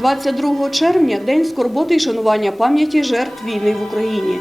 22 червня день скорботи і шанування пам'яті жертв війни в Україні.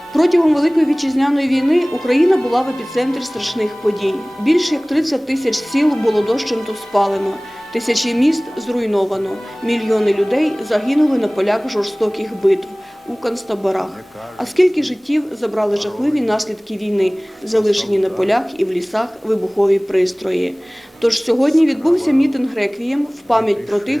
Протягом Великої вітчизняної війни Україна була в епіцентрі страшних подій. Більше як 30 тисяч сіл було дощенту спалено, тисячі міст зруйновано, мільйони людей загинули на полях жорстоких битв у концтаборах. А скільки життів забрали жахливі наслідки війни, залишені на полях і в лісах вибухові пристрої. Тож сьогодні відбувся мітинг реквієм в пам'ять про тих,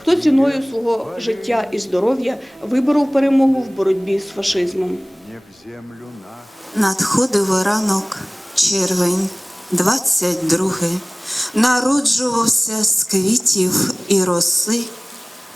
хто ціною свого життя і здоров'я виборов перемогу в боротьбі з фашизмом. Надходив ранок, червень, 22 Народжувався з квітів і роси,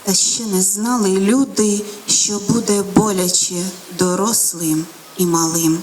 та ще не знали люди, що буде боляче дорослим і малим.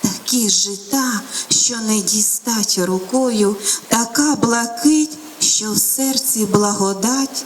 Такі жита, що не дістать рукою, така блакить, що в серці благодать,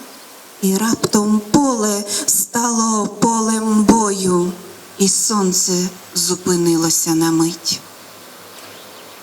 і раптом поле стало полем бою, і сонце зупинилося на мить.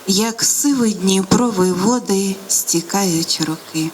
Як сиві Дніпрові води стікають роки,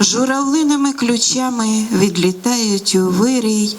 журавлиними ключами відлітають у вирій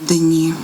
дні,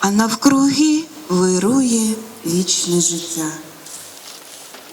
а навкруги вирує вічне життя.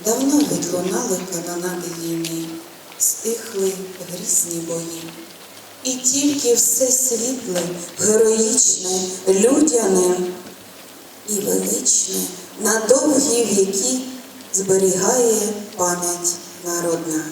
Давно відлунали канонади війни, стихли грізні бої. І тільки все світле, героїчне, людяне і величне на довгі віки зберігає пам'ять народна.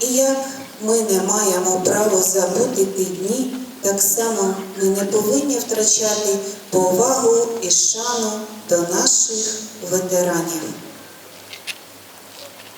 І як ми не маємо права забути ті дні, так само ми не повинні втрачати повагу і шану до наших ветеранів.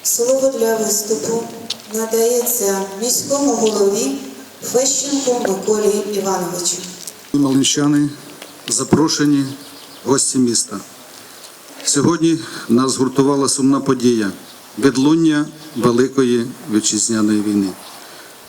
Слово для виступу надається міському голові Фещенку Миколі Івановичу. Малинчани, запрошені гості міста. Сьогодні нас згуртувала сумна подія відлуння Великої вітчизняної війни.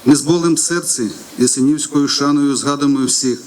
Ми з болем серці і синівською шаною згадуємо всіх,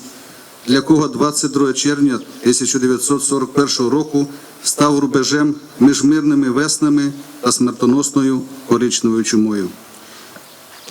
для кого 22 червня 1941 року став рубежем між мирними веснами та смертоносною коричневою чумою.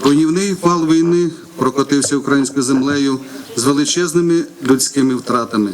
Руйнівний вал війни прокотився українською землею з величезними людськими втратами.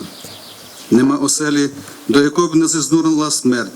Нема оселі, до якої б не зазнула смерть.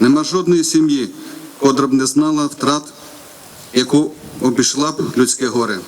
Нема жодної сім'ї, котра б не знала втрат, яку обійшла б людське горе.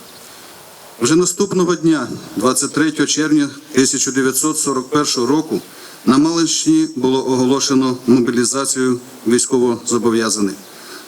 Вже наступного дня, 23 червня 1941 року, на Малинщині було оголошено мобілізацію військовозобов'язаних.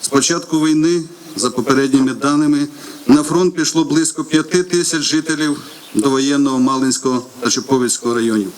З початку війни, за попередніми даними, на фронт пішло близько 5 тисяч жителів довоєнного Малинського та Чуповицького районів.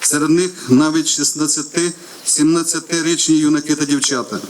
Серед них навіть 16-17-річні юнаки та дівчата.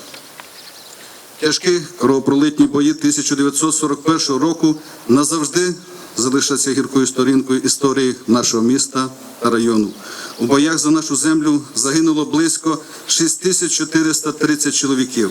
Тяжкі кровопролитні бої 1941 року назавжди залишаться гіркою сторінкою історії нашого міста та району. У боях за нашу землю загинуло близько 6430 чоловіків.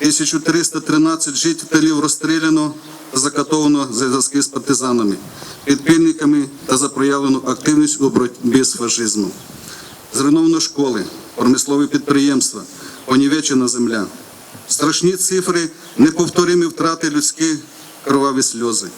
1313 жителів розстріляно та закатовано за зв'язки з партизанами, підпільниками та за проявлену активність у боротьбі з фашизмом. Зруйновано школи, промислові підприємства, понівечена земля. Страшні цифри, неповторимі втрати людські кроваві сльози.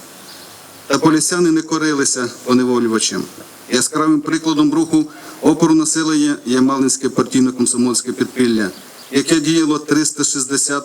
Та полісяни не корилися поневолювачам. Яскравим прикладом руху опору населення є Малинське партійно-комсомольське підпілля, яке діяло 360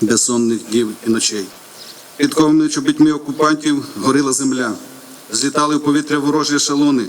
безсонних днів і ночей. Під ковними окупантів горіла земля, злітали в повітря ворожі ешелони,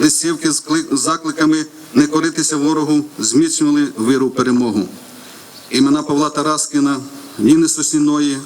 листівки з закликами не коритися ворогу зміцнювали віру в перемогу. Імена Павла Тараскіна, Ніни Сосніної,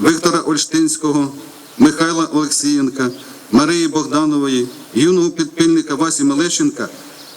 Віктора Ольштинського, Михайла Олексієнка, Марії Богданової, юного підпільника Васі Мелещенка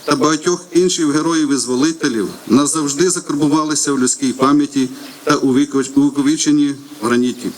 та багатьох інших героїв-визволителів назавжди закарбувалися в людській пам'яті та увікович- увіковічені в граніті.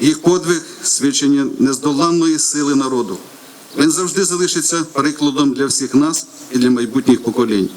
Їх подвиг свідчення нездоланної сили народу. Він завжди залишиться прикладом для всіх нас і для майбутніх поколінь.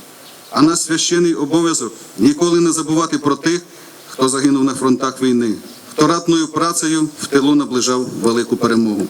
А наш священий обов'язок ніколи не забувати про тих, хто загинув на фронтах війни, хто ратною працею в тилу наближав велику перемогу.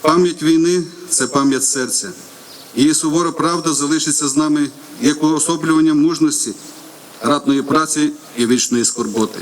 Пам'ять війни це пам'ять серця. Її сувора правда залишиться з нами як уособлювання мужності, ратної праці і вічної скорботи.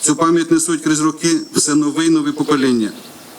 Цю пам'ять несуть крізь роки все нове й нові покоління.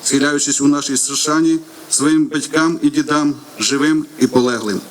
схиляючись у нашій шані своїм батькам і дідам, живим і полеглим.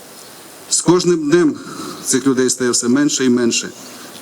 З кожним днем цих людей стає все менше і менше.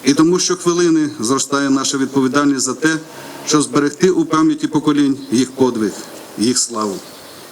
І тому щохвилини зростає наша відповідальність за те, щоб зберегти у пам'яті поколінь їх подвиг, їх славу.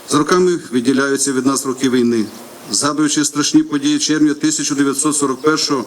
З роками відділяються від нас роки війни. Згадуючи страшні події червня 1941-го,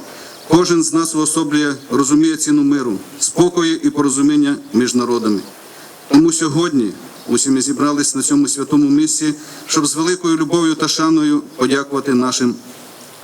кожен з нас уособлює, розуміє ціну миру, спокою і порозуміння між народами. Тому сьогодні усі ми зібрались на цьому святому місці, щоб з великою любов'ю та шаною подякувати нашим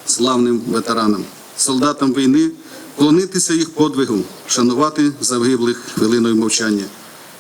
славним ветеранам, солдатам війни, клонитися їх подвигу, шанувати загиблих хвилиною мовчання.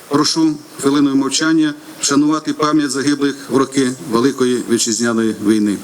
Прошу хвилиною мовчання вшанувати пам'ять загиблих в роки Великої вітчизняної війни.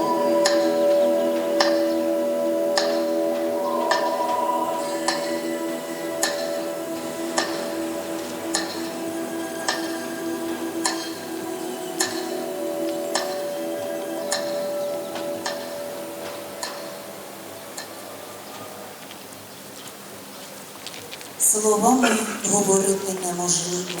Словами говорити неможливо.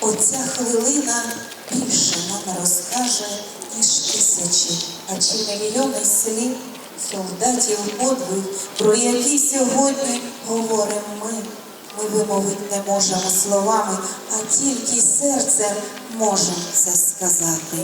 Оця хвилина більше нам розкаже, ніж тисячі, а чи мільйони слів солдатів подвиг, про які сьогодні говоримо ми. Ми вимовити не можемо словами, а тільки серцем можемо це сказати.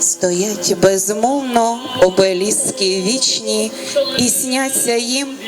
Стоять безмовно обеліски вічні, і сняться їм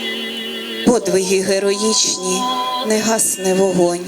подвиги героїчні, не гасне вогонь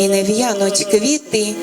і не в'януть квіти,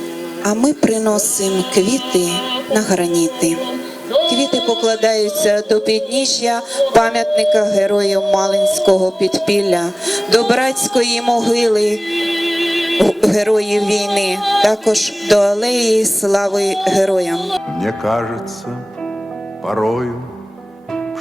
а ми приносимо квіти на граніти. Квіти покладаються до підніжжя пам'ятника героїв Малинського підпілля, до братської могили героїв війни, також до алеї слави героям. Мне кажется порою,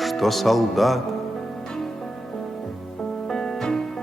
что солдат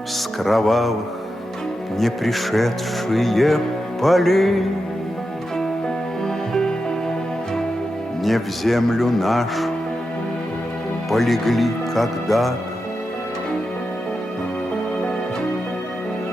С кровавых не пришедшие полей Не в землю нашу полегли когда-то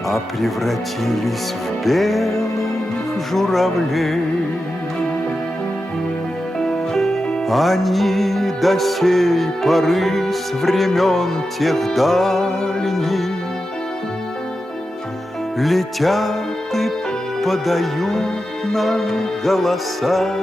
А превратились в белых журавлей. Они до сей поры с времен тех дальних Летят и подают нам голоса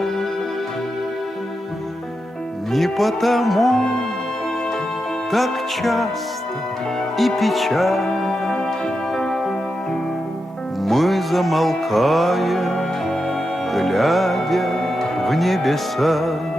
Не потому так часто и печально Мы замолкаем, глядя в небеса.